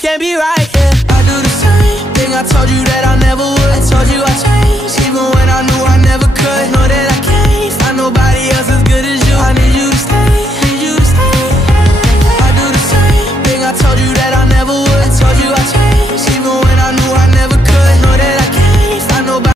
can't be right, yeah.